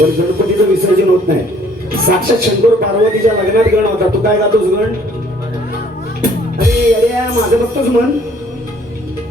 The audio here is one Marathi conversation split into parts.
पण गणपतीचं विसर्जन होत नाही. साक्षात शंकर पार्वतीच्या लग्नात गण होता. तू काय गातोस गण? अरे अरे माझं बघतोस म्हण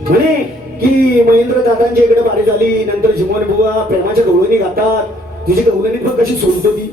म्हणे की महेंद्र दादांची इकडे बारी झाली नंतर जिमोन बुवा प्रेमाच्या गवळणी गातात. तुझी गवळणी पण कशी सोडतो ती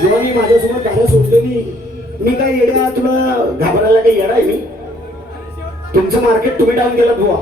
जेव्हा मी माझ्यासोबत गाणं सोडतो मी मी काय येड्या तुला घाबरायला काही येणार आहे मी? तुमचं मार्केट तुम्ही डाऊन केलं बुवा.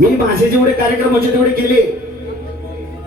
मी माझे जेवढे कार्यक्रम होते तेवढे केले.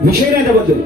विषय नाही त्याबद्दल.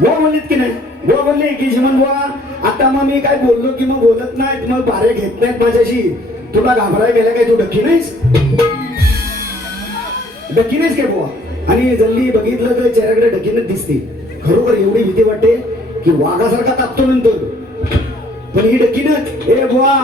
बुवा बोललीत की नाही? बुवा बोलले की जिमन बुवा आता मग मी काय बोललो की मग बोलत नाहीत मग बारे घेत नाहीत माझ्याशी. तुला घाबराय गेला काय तू? डक्की नाहीस? डक्की नाहीस काय बुवा? आणि जल्ली बघितलं तर चेहऱ्याकडे डक्कीनच दिसते. खरोखर एवढी भीती वाटते की वाघासारखा तापतो नंतर. पण ही डकीनच ए बुवा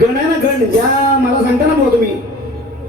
गण आहे ना गण? ज्या मला सांगता ना बुवा तुम्ही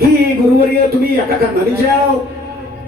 की गुरुवर्य तुम्ही एका कर्णारीचे जाव हो.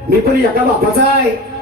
मी पण एका बापाचा आहे.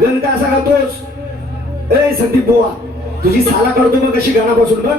गण का असा खातोस ए संदीप बुवा तुझी साला काढतो मग कशी गाणापासून बघ.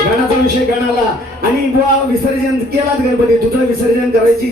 गाण्याचा विषय गाणाला आणि बुवा विसर्जन केलाच गणपती तुझं विसर्जन करायची.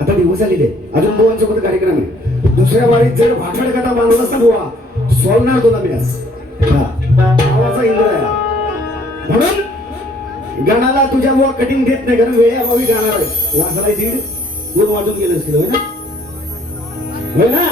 आता दिवस आलेले अजून बुवांसोबत कार्यक्रम आहे. दुसऱ्या वारीत जर भाकड कथा बांधलास ना बुवा सोडणार तुला मी आज. गावाचा इंद्र आहे म्हणून गाणाला तुझ्या बुवा कटिंग देत नाही कारण वेळ अभावी गाणार आहे. वाजला दीड दोन वाजून गेलं असतील होय ना? होय ना?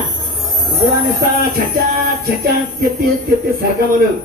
बुवा नुसता छचा छचा ते ते ते ते सारखा म्हणून.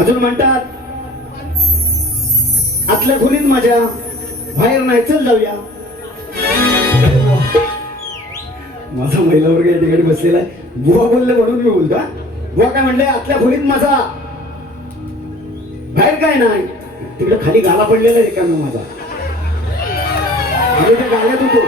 अजून म्हणतात आतल्या खोलीत माझ्या बाहेर नाही चल जाऊया. माझा महिला वर्ग या ठिकाणी बसलेला आहे. बुवा बोलले म्हणून मी बोलतो बुवा काय म्हणले आतल्या खोलीत माझा बाहेर काय नाही. तिकडे खाली गाला पडलेला आहे एकानं माझा. आणि त्या गाल्यात होतो.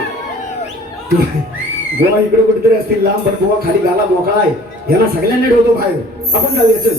गोवा इकडे कुठेतरी असतील लांब पण गोवा खाली गाला मोकळा आहे. यांना सगळ्यांना ठेवतो बाहेर. आपण जाऊया चल.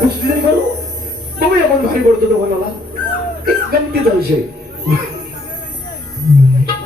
कुस्ती तरी करू? बघूया आपण भारी पडतो तो मनाला एक गमतीचा विषय.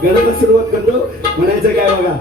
गणपत सुरुवात करतो. म्हणायचं काय बघा?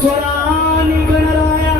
स्वरानी गणराया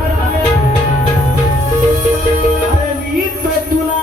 अरे मी तर तुला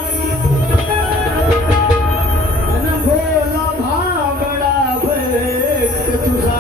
अन भोला भाबडा भक्त तुझा.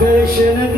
दर्शन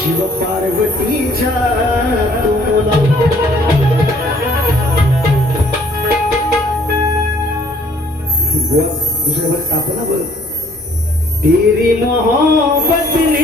शिव पार्वतीच्या तोला बुवा, दुसऱ्या वर ताप ना बरं तेरी मोहब्बत ने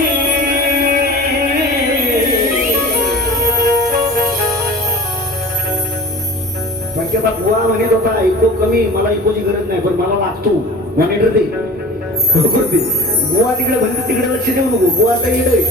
पंचायत बुवा म्हणत होता इको कमी मला इकोची गरज नाही पण मला लागतो. मॉनिटर दे. बुवा तिकडे म्हणजे तिकडे लक्ष देऊ नको. बुवा आता येतोय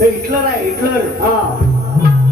ते हिटलर आहे हिटलर. हा.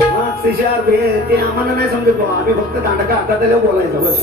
हा हे ते आम्हाला नाही समजत बुवा आम्ही फक्त दांडका हातात आल्यावर बोलायचं. बस.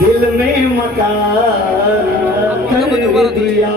दिल में मकान कर दिया.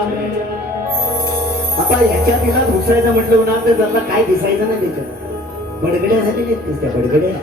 आता ह्याच्या तिला घुसायचं म्हटलं ना तर त्यांना काय दिसायचं नाही त्याच्यात. बडगड्या झालेल्या आहेत त्या बडगड्या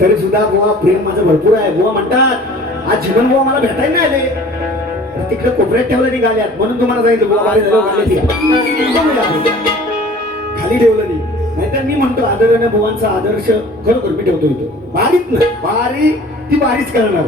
तरी सुद्धा बुवा प्रेम माझं भरपूर आहे. बुवा म्हणतात आज जीवन बुवा मला भेटायला नाही आले. तिकडे कोपऱ्यात ठेवलं नाही गाल्यात म्हणून तुम्हाला सांगितलं बुवा बाहेर खाली ठेवलं नाही. नाहीतर मी म्हणतो आदराने बुवांचा आदर्श खरोखर मी ठेवतो इथं. बारीक ना बारी ती बारीच करणार.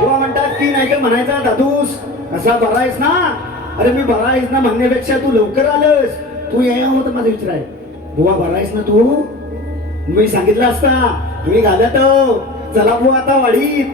बुवा म्हणतात की नाही का म्हणायचा दादूस कसा बरा आहेस ना? अरे मी बरा आहेस ना म्हणण्यापेक्षा तू लवकर आलंस. तू या होतं माझा विचार आहे. बुवा भरायस ना तू? मी सांगितलं असता तुम्ही घालत चला बुवा आता वाडीत.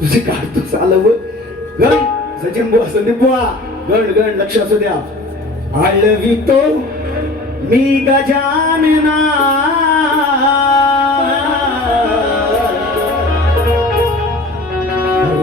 तुझी काढतोस आलं गण सचिन बुवा संदीप बुवा. गण गण लक्ष असू द्या. आळवितो मी गजानना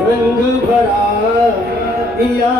रंग भरा या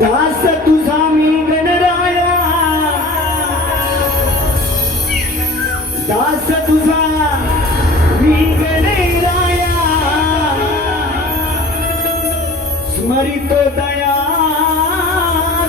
दास तुझा मी गणराया. दास तुझा मी गणराया. स्मरितो दया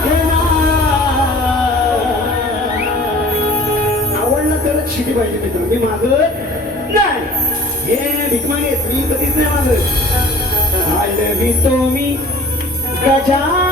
घना. आवडला तरच शिटी पाहिजे मित्र. मी मागत नाही. हे भीक मागेत मी कधीच नाही मागत. आलवितो मी गजानना.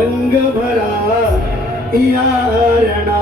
रंग भरा यारणा